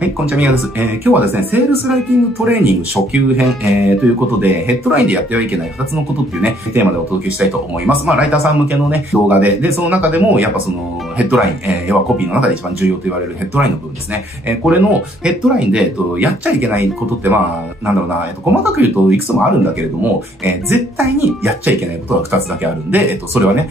はい、こんにちは、みやです。えー、今日はですね、セールスライティングトレーニング初級編、えー、ということで、ヘッドラインでやってはいけない2つのことっていうね、テーマでお届けしたいと思います。まあ、ライターさん向けのね、動画で、で、その中でも、やっぱその、ヘッドライン、えー、要はコピーの中で一番重要と言われるヘッドラインの部分ですね。えー、これのヘッドラインで、えっと、やっちゃいけないことって、まあ、なんだろうな、えっと、細かく言うといくつもあるんだけれども、えー、絶対にやっちゃいけないことが2つだけあるんで、えっと、それはね、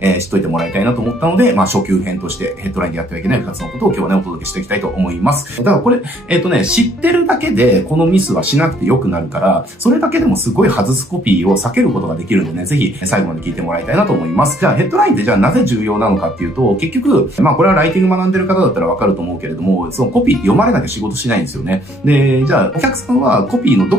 えー、知っといてもらいたいなと思ったので、まあ、初級編としてヘッドラインでやってはいけない2つのことを今日はね、お届けしていきたいと思います。だからこれ、えっとね、知ってるだけでこのミスはしなくて良くなるから、それだけでもすごい外すコピーを避けることができるんでね、ぜひ最後まで聞いてもらいたいなと思います。じゃあヘッドラインってじゃあなぜ重要なのかっていうと、結局、まあこれはライティング学んでる方だったらわかると思うけれども、そのコピー読まれなきゃ仕事しないんですよね。で、じゃあお客さんはコピーのど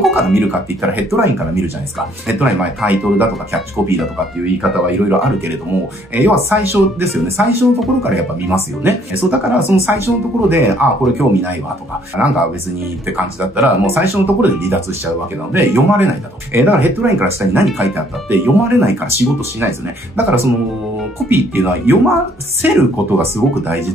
こから見るかって言ったらヘッドラインから見るじゃないですか。ヘッドライン前タイトルだとかキャッチコピーだとかっていう言い方はいろいろあるけれども、えー、要は最初ですよね。最初のところからやっぱ見ますよね。そうだからその最初のところで、あ、これ興味ないわとか、なんか別にって感じだったら、もう最初のところで離脱しちゃうわけなので、読まれないだと。えー、だからヘッドラインから下に何書いてあったって読まれないから仕事しないですよね。だからその、コピーっていうのは読ませることがすごく大事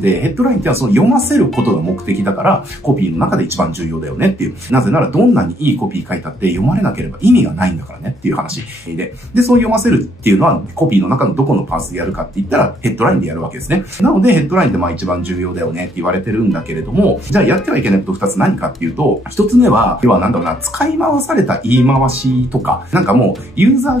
で、ヘッドラインっていうのはその読ませることが目的だから、コピーの中で一番重要だよねっていう。なぜならどんなにいいコピー書いたって読まれなければ意味がないんだからねっていう話で。で、そう読ませるっていうのはコピーの中のどこのパーツでやるかって言ったらヘッドラインでやるわけですね。なのでヘッドラインってまあ一番重要だよねって言われてるんだけれども、じゃあやってはいけないこと二つ何かっていうと、一つ目は、要はなんだろうな、使い回された言い回しとか、なんかもう、ユーザー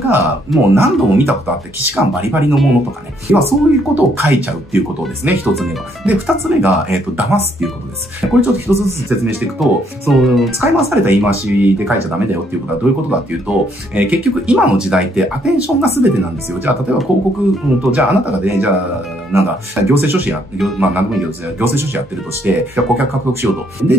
がもう何度も見たことあって、既視感バリバリのものとかね。要はそういうことを書いちゃうっていうことですね、一つ目は。で、二つ目が、えっ、ー、と、騙すっていうことです。これちょっと一つずつ説明していくと、その、使い回された言い回しで書いちゃダメだよっていうことはどういうことかっていうと、えー、結局今の時代ってアテンションが全てなんですよ。じゃあ、例えば広告、うんと、じゃああなたがね、じゃあ、なんだ、行政書士や、まあ、なんでもいいけど、行政書士やってるとして、じゃあ顧客獲得しようと。で、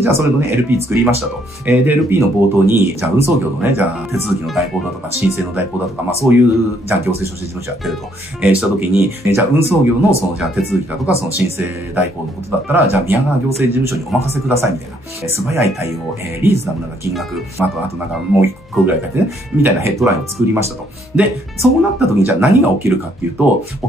じゃあそれのね、LP 作りましたと。えー、で、LP の冒頭に、じゃあ運送業のね、じゃあ手続きの代行だとか、申請の代行だとか、まあそういう、じゃあ行政書士事務所やってると、えー、したときに、えー、じゃあ運送業のその、じゃあ手続きだとか、その申請代行のことだったら、じゃあ宮川行政事務所にお任せくださいみたいな、えー、素早い対応、えー、リーズナブルな金額、まあと、あとなんかもう一個ぐらい書いてね、みたいなヘッドラインを作りましたと。で、そうなった時にじゃあ何が起きるかっていうと、お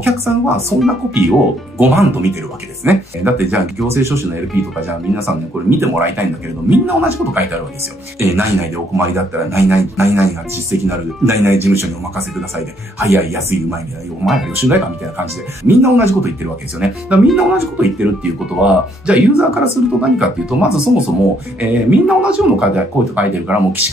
客さんはそんなコピーを5万と見てるわけですね。だってじゃあ行政書士の LP とかじゃあ皆さんね、これ見てもらいたいんだけれど、みんな同じこと書いてあるわけですよ。えー、何々でお困りだったら、何々、何々が実績なる、何々事務所にお任せくださいで、早い、安い、うまいみたいな、お前ら予習ないかみたいな感じで、みんな同じこと言ってるわけですよね。だからみんな同じこと言ってるっていうことは、じゃあユーザーからすると何かっていうと、まずそもそも、えー、みんな同じような書いて、こういう書いてるから、もう騎士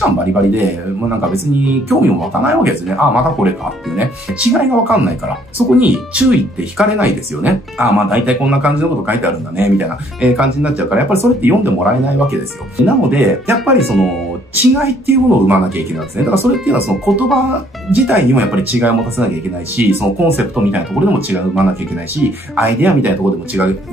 感バリバリで、もうなんか別に興味も湧かないわけですね。あ、またこれかっていうね。違いがわかんないから、そこに注意って惹かれないですよよね。ああ、まあ大体こんな感じのこと書いてあるんだね、みたいな、え感じになっちゃうから、やっぱりそれって読んでもらえないわけですよ。なので、やっぱりその、違いっていうものを生まなきゃいけないんですね。だからそれっていうのはその言葉自体にもやっぱり違いを持たせなきゃいけないし、そのコンセプトみたいなところでも違いを生まなきゃいけないし、アイデアみたいなところでも違い生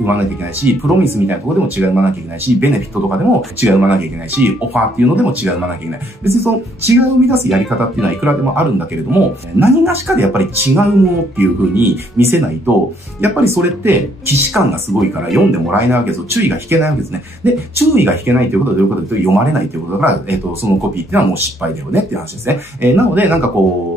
まなきゃいけないし、プロミスみたいなところでも違い生まなきゃいけないし、ベネフィットとかでも違い生まなきゃいけないし、オファーっていうのでも違い生まなきゃいけない。別にその違いを生み出すやり方っていうのはいくらでもあるんだけれども、何がしかでやっぱり違うものっていう風に見せないと、やっぱりそれって既視感がすごいから読んでもらえないわけですよ。注意が引けないわけですね。で、注意が引けないということはどういうことかというと読まれないということだから、えっ、ー、と、そのコピーっていうのはもう失敗だよねっていう話ですね。えー、なので、なんかこう、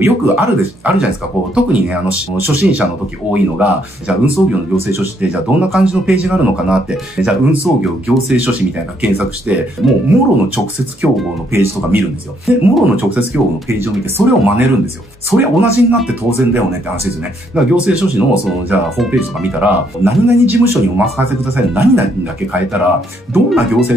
よくあるで、あるじゃないですか、こう、特にね、あの、初心者の時多いのが、じゃあ運送業の行政書士って、じゃあどんな感じのページがあるのかなって、じゃあ運送業行政書士みたいな検索して、もう、もろの直接競合のページとか見るんですよ。で、もろの直接競合のページを見て、それを真似るんですよ。それは同じになって当然だよねって話ですよね。だから行政書士の、その、じゃあ、ホームページとか見たら、何々事務所にお任せくださいの何々だけ変えたら、どんな行政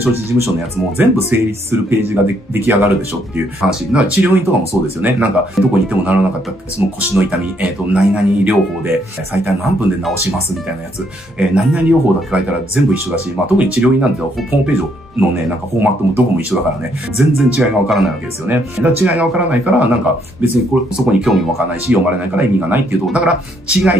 書士事務所のやつも全部成立するページがで出来上がるでしょっていう話。だから治療院とかもそうですよね。なんか、どこに見てもならなかったその腰の痛み、えっ、ー、と、何々療法で最短何分で治しますみたいなやつ、えー、何々療法だけ書いたら全部一緒だし、まあ特に治療院なんてホームページをのね、なんかフォーマットもどこも一緒だからね、全然違いがわからないわけですよね。だから違いがわからないから、なんか別にこれ、そこに興味も湧からないし、読まれないから意味がないっていうところ、だから違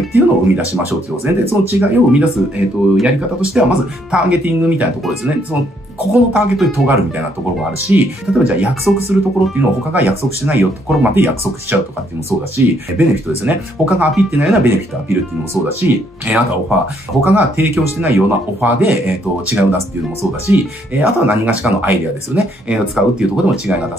いっていうのを生み出しましょうっていうことですね。で、その違いを生み出す、えっ、ー、と、やり方としては、まずターゲティングみたいなところですね。そのここのターゲットに尖るみたいなところがあるし、例えばじゃあ約束するところっていうのを他が約束してないよところまで約束しちゃうとかっていうのもそうだし、ベネフィットですね。他がアピってないようなベネフィットアピるっていうのもそうだし、えー、あとはオファー。他が提供してないようなオファーで、えっ、ー、と、違いを出すっていうのもそうだし、えー、あとは何がしかのアイデアですよね。えー、使うっていうところでも違いが出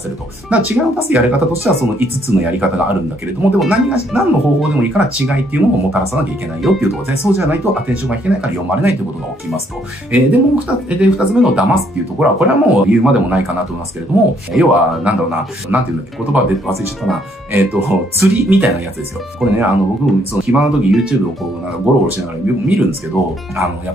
せると。だから違いを出すやり方としてはその5つのやり方があるんだけれども、でも何がし、何の方法でもいいから違いっていうものをもたらさなきゃいけないよっていうところですね。そうじゃないとアテンションが引けないから読まれないってことが起きますと。えー、で、もう二つ、で、二つ目の騙すっていうところは、これはもう言うまでもないかなと思いますけれども、要は、なんだろうな、なんていうんだっけ、言葉で忘れちゃったな。えっ、ー、と、釣りみたいなやつですよ。これね、あの、僕、その暇な時 YouTube をこう、なんかゴロゴロしながら見るんですけど、あの、やっ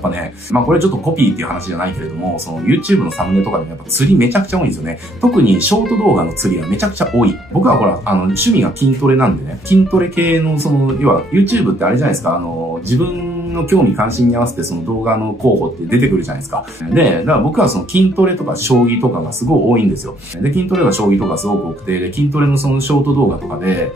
ぱね、まあこれちょっとコピーっていう話じゃないけれども、その YouTube のサムネとかでもやっぱ釣りめちゃくちゃ多いんですよね。特にショート動画の釣りはめちゃくちゃ多い。僕はほら、あの、趣味が筋トレなんでね、筋トレ系のその、要は YouTube ってあれじゃないですか、あの、自分の興味関心に合わせてその動画の候補って出てくるじゃないですか。で、だから僕はその筋トレとか将棋とかがすごい多いんですよ。で、筋トレが将棋とかすごく多くて、で、筋トレのそのショート動画とかで、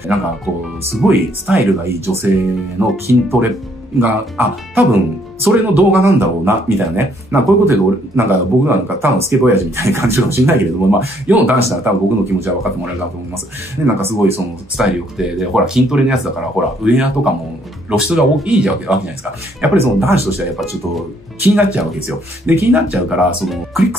なんかこう、すごいスタイルがいい女性の筋トレが、あ、多分、それの動画なんだろうな、みたいなね。なこういうことで俺、なんか僕なんか多分スケボー親父みたいな感じかもしれないけれども、まあ、世の男子なら多分僕の気持ちは分かってもらえるなと思います。で、なんかすごいそのスタイル良くて、で、ほら、筋トレのやつだから、ほら、ウェアとかも露出がいいじゃわけじゃないですか。やっぱりその男子としてはやっぱちょっと気になっちゃうわけですよ。で、気になっちゃうから、その、クリック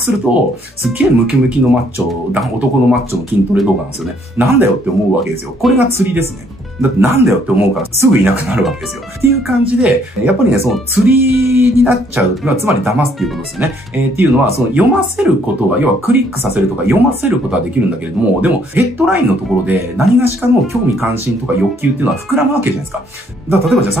すると、すっげえムキムキのマッチョ、男のマッチョの筋トレ動画なんですよね。なんだよって思うわけですよ。これが釣りですね。だってなんだよって思うからすぐいなくなるわけですよ。っていう感じで、やっぱりね、その釣りになっちゃう、つまり騙すっていうことですね。えー、っていうのは、その読ませることが、要はクリックさせるとか読ませることはできるんだけれども、でもヘッドラインのところで何がしかの興味関心とか欲求っていうのは膨らむわけじゃないですか。だから例えばじゃあさ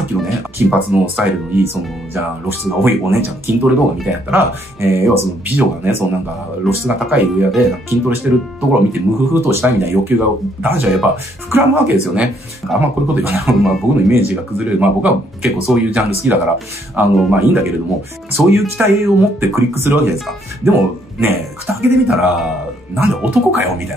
っきのね、金髪のスタイルのいい、その、じゃあ露出が多いお姉ちゃんの筋トレ動画みたいやったら、えー、要はその美女がね、そのなんか露出が高い上で筋トレしてるところを見てムフフとしたいみたいな欲求が男女はやっぱ膨らむわけですよね。あんまこういうこと言わない まあ僕のイメージが崩れる。まあ僕は結構そういうジャンル好きだから、あの、まあいいんだけれども、そういう期待を持ってクリックするわけですか。でもね、蓋開けてみたら、なんで男かよみたい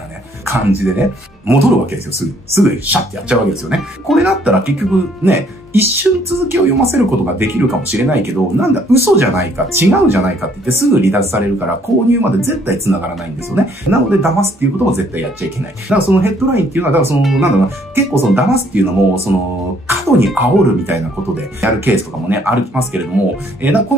なね、感じでね、戻るわけですよ、すぐ。すぐシャッてやっちゃうわけですよね。これだったら結局ね、一瞬続きを読ませることができるかもしれないけど、なんだ、嘘じゃないか、違うじゃないかって言ってすぐ離脱されるから購入まで絶対繋がらないんですよね。なので騙すっていうことも絶対やっちゃいけない。だからそのヘッドラインっていうのは、だからその、なんだろうな、結構その騙すっていうのも、その、過度に煽るみたいなことでやるケースとかもね、ありますけれども、えー、こ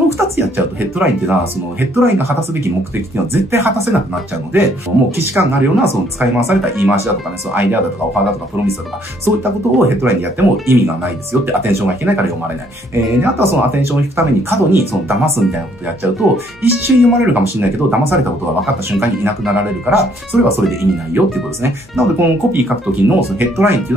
の二つやっちゃうとヘッドラインっていうのは、そのヘッドラインが果たすべき目的っていうのは絶対果たせなくなっちゃうので、もう既視感があるような、その使い回された言い回しだとかね、そのアイデアだとかオファーだとかプロミスだとか、そういったことをヘッドラインでやっても意味がないですよってアテンションがいけないから読まれない。えー、で、あとはそのアテンションを引くために過度にその騙すみたいなことやっちゃうと、一瞬読まれるかもしれないけど、騙されたことが分かった瞬間にいなくなられるから、それはそれで意味ないよっていうことですね。なので、このコピー書くときのそのヘッドラインっていう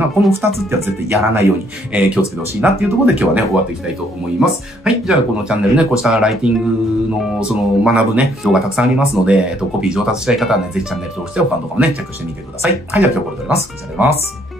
のは、この二つっていうのは絶対やらないように、えー、気をつけてほしいなっていうところで今日はね、終わっていきたいと思います。はい。じゃあ、このチャンネルね、こうしたライティングの、その、学ぶね、動画たくさんありますので、えっと、コピー上達したい方はね、ぜひチャンネル登録して、他の動画もね、チェックしてみてください。はい。じゃあ今日これで終わります。こちらでます。